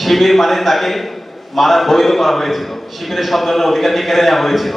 শিবির মানে তাকে মারা বৈধ করা হয়েছিল। শিবিরের সব ধরনের অধিকারকে কেড়ে নেওয়া হয়েছিল।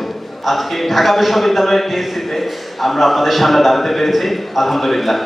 আজকে ঢাকা বিশ্ববিদ্যালয়ের টিএসসিতে আমরা আপনাদের সামনে দাঁড়াতে পেরেছি। আলহামদুলিল্লাহ।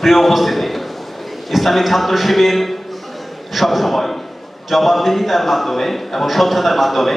প্রিয় উপস্থিতি, ইসলামী ছাত্র শিবির সবসময় জবাবদিহিতার মাধ্যমে এবং স্বচ্ছতার মাধ্যমে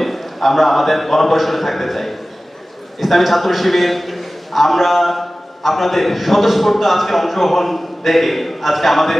আমরা আমাদের গণপরিসরে থাকতে চাই। ইসলামী ছাত্র শিবির, আমরা আপনাদের স্বতঃস্ফূর্ত আজকে অংশগ্রহণ দেখে আজকে আমাদের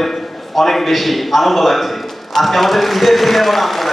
অনেক বেশি আনন্দ লাগছে। আজকে আমাদের ঈদের দিনের মতো আনন্দ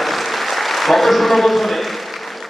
গত ষোলো বছরে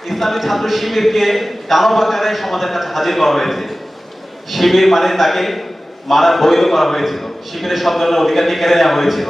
ইসলামী ছাত্র শিবিরকে দানব আকারে সমাজের কাছে হাজির করা হয়েছে। শিবির মানে তাকে মারা বৈধ করা হয়েছিল। শিবিরের সব ধরনের অধিকারকে কেড়ে নেওয়া হয়েছিল।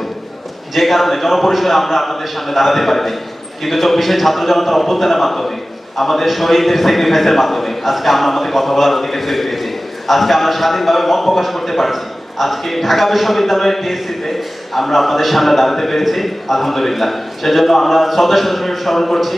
যে কারণে জনপরিসরে আমরা আপনাদের সামনে দাঁড়াতে পারিনি। কিন্তু চব্বিশে ছাত্র জনতার অভ্যুত্থানের মাধ্যমে, আমাদের শহীদদের স্যাক্রিফাইসের মাধ্যমে আজকে আমরা আমাদের কথা বলার অধিকার ফিরে পেয়েছি। আজকে আমরা স্বাধীনভাবে মত প্রকাশ করতে পারছি। আজকে ঢাকা বিশ্ববিদ্যালয়ের টিএসসিতে আমরা আপনাদের সামনে দাঁড়াতে পেরেছি, আলহামদুলিল্লাহ। সেজন্য আমরা শ্রদ্ধা সঙ্গে স্মরণ করছি,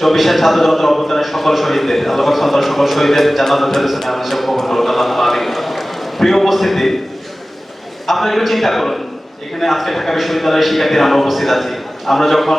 চব্বিশের ছাত্র জনতার অভ্যুত্থানের সকল শহীদদের, আল্লাহ সন্তান সকল শহীদের জান্নাত ফেরেছেন আমরা সব আমিন প্রিয় উপস্থিতি, আপনারা একটু চিন্তা করুন, এখানে আজকে ঢাকা বিশ্ববিদ্যালয়ের শিক্ষার্থীরা আমরা উপস্থিত আছি। আমরা যখন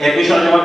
অ্যাডমিশনের জন্য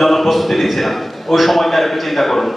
জন্য প্রস্তুতি নিচ্ছিলাম, ওই সময়টা একটু চিন্তা করুন।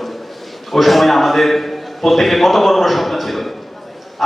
ওই সময় আমাদের প্রত্যেকে কত বড় বড় স্বপ্ন ছিল?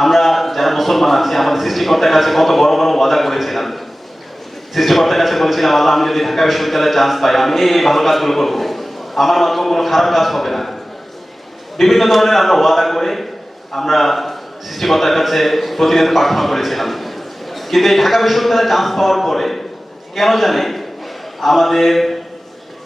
আমরা যারা মুসলমান আছি, আমাদের সৃষ্টিকর্তার কাছে কত বড় বড় ওয়াদা করেছিলাম। সৃষ্টিকর্তার কাছে বলেছিলাম, আল্লাহ, আমি যদি ঢাকা বিশ্ববিদ্যালয়ে চান্স পাই, আমি এই ভালো কাজগুলো করব। আমার মাধ্যমে কোনো খারাপ কাজ হবে না। বিভিন্ন ধরনের আমরা ওয়াদা করে আমরা সৃষ্টিকর্তার কাছে প্রতিনিয়ত প্রার্থনা করেছিলাম। কিন্তু এই ঢাকা বিশ্ববিদ্যালয়ে চান্স পাওয়ার পরে কেন জানি আমাদের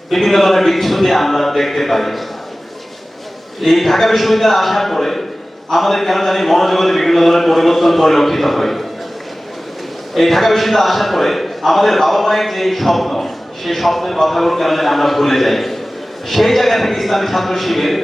বিভিন্ন ধরনের বিচ্ছুতি আমরা দেখতে পাই। এই ঢাকা বিশ্ববিদ্যালয়ে আসার পরে আমাদের কেন জানি মনোজগতে বিভিন্ন ধরনের পরিবর্তন পরিলক্ষিত হয়। এই ঢাকা বিশ্ববিদ্যালয়ে আসার পরে আমাদের বাবা মায়ের যে স্বপ্ন, সেই স্বপ্নের কথাগুলো কেন জানি আমরা ভুলে যাই। সেই জায়গা থেকে ইসলামী ছাত্র শিবির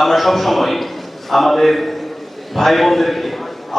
আমরা সব সময় আমাদের ভাই বোনদেরকে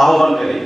আহ্বান করি।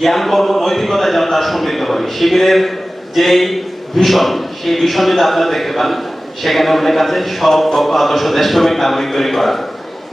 জ্ঞান, কর্ম, নৈতিকতা যেন তার সমৃদ্ধ হয়। শিবিরের যেই ভীষণ, সেই ভীষণ যদি আপনারা দেখতে পান, সেখানে উল্লেখ আছে, সব পক্ষ আদর্শ, দেশপ্রেমিক নাগরিক তৈরি করা।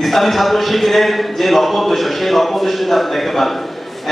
ইসলামী ছাত্র শিবিরের যে লক্ষ্য উদ্দেশ্য সেই লক্ষ্য উদ্দেশ্য যদি আপনি দেখতে পান।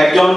একজন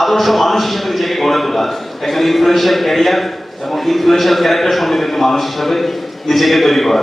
আদর্শ মানুষ হিসেবে নিজেকে গড়ে তোলা, একজন ইনফ্লুয়েন্সিয়াল ক্যারিয়ার এবং ইনফ্লুয়েন্সিয়াল ক্যারেক্টার সমৃদ্ধ মানুষ হিসেবে নিজেকে তৈরি করা।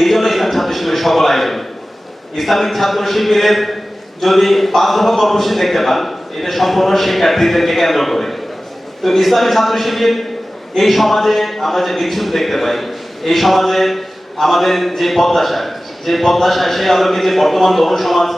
এই জন্য ইসলাম ছাত্র শিবিরের সকল আয়োজন। ইসলামিক ছাত্র শিবিরের যদি পাঁচ দফা কর্মসূচি দেখতে পান, এটা সম্পূর্ণ শিক্ষার্থীদেরকে কেন্দ্র করে। তো ইসলামী ছাত্র শিবির, এই সমাজে আমরা যে বিচ্ছুত দেখতে পাই, এই সমাজে আমাদের যে প্রত্যাশা যে প্রত্যাশা সেই আলোকে যে বর্তমান তরুণ সমাজ,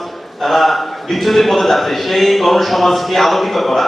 তারা বিচ্ছুতির পথে যাচ্ছে, সেই তরুণ সমাজকে আলোকিত করা,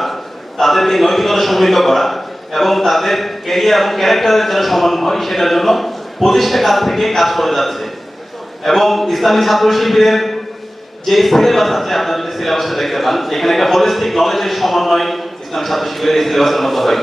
তাদেরকে নৈতিকতা সমৃদ্ধ করা এবং তাদের ক্যারিয়ার এবং ক্যারেক্টারের যেন সমান হয়, সেটার জন্য প্রতিষ্ঠা কাল থেকে কাজ করে যাচ্ছে। এবং ইসলামী ছাত্র শিবিরের যে সিলেবাস আছে, আপনারা যদি সিলেবাসটা দেখতে পান, এখানে একটা হোলিস্টিক নলেজের সমন্বয় ইসলামী ছাত্র শিবিরের সিলেবাসের মতো হয়।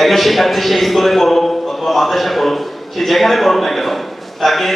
একজন শিক্ষার্থী সে স্কুলে পড়ুক অথবা মাদ্রাসা পড়ুক, সে যেখানে পড়ুক না কেন, তাকে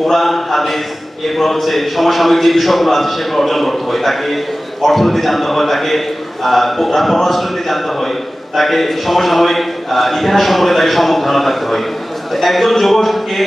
কোরআন, হাদিস, এরপর হচ্ছে সমসাময়িক যে বিষয়গুলো আছে সেগুলো অর্জন করতে হয়। তাকে অর্থনীতি জানতে হয়, তাকে পররাষ্ট্রনীতি জানতে হয়, তাকে সমসাময়িক ইতিহাস সম্পর্কে তাকে সম্যক ধারণা থাকতে হয়। একজন যুবককে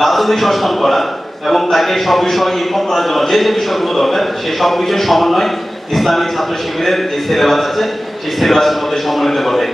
রাজনৈতিক সচেতন করা এবং তাকে সব বিষয় ইনফর্ম করার জন্য যে যে বিষয়গুলো দরকার সেই সব কিছুর সমন্বয় ইসলামী ছাত্র শিবিরের যে সিলেবাস আছে, সেই সিলেবাসের মধ্যে সম্মিলিত করে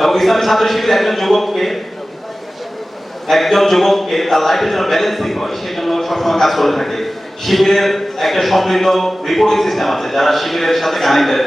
এবং ইসলামী ছাত্র শিবির একজন যুবককে একজন যুবককে তার লাইফে যেন ব্যালেন্সিং হয় সেই জন্য সবসময় কাজ করে থাকে। শিবিরের একটা সমৃদ্ধ রিপোর্টিং সিস্টেম আছে, যারা শিবিরের সাথে কানেক্টেড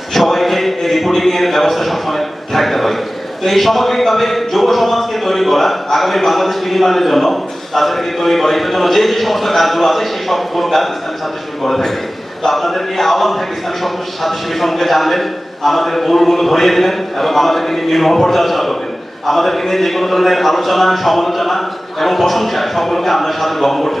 সবাইকে এই রিপোর্টিং এর ব্যবস্থা সবসময় থাকতে হয়। তো এই সামগ্রিকভাবে যুব সমাজকে তৈরি করা, আগামী বাংলাদেশ নির্মাণের জন্য তাদেরকে তৈরি করা, এটার জন্য যে যে সমস্ত কাজগুলো আছে, সেই সবগুলো কাজ ইসলামী ছাত্র শিবির করে থাকে। তো আপনাদেরকে আহ্বান থাকে ইসলামী সব ছাত্র শিবির সম্পর্কে জানবেন, আমাদের ভুলগুলো ধরিয়ে দেবেন এবং আমাদেরকে নির্ভর পর্যালোচনা করবেন। আমাদেরকে নিয়ে যে কোনো ধরনের আলোচনা, সমালোচনা এবং প্রশংসা সকলকে আমরা সাথে গ্রহণ করতে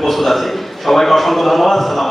প্রস্তুত আছি। সবাইকে অসংখ্য ধন্যবাদ। সালাম